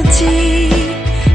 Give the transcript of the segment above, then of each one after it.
꽃이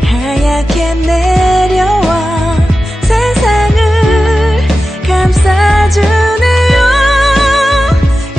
하얗게 내려와 세상을 감싸주네요.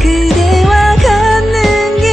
그대와 걷는 길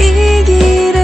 이 길에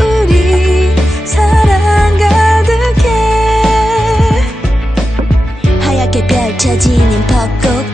우리 사랑 가득해. 하얗게 펼쳐지는 벚꽃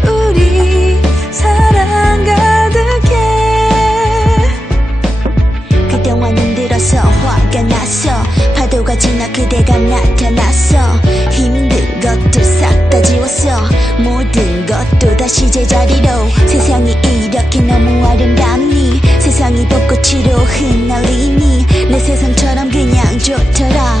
그동안 힘들어서 화가 났어 파도가 지나 그대가 나타났어 힘든 것들 싹 다 지웠어. 모든 것도 다시 제자리로 세상이 이렇게 너무 아름답니? 세상이 벚꽃으로 흩날리니? 내 세상처럼 그냥 좋더라.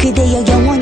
그대여 영원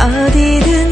어디든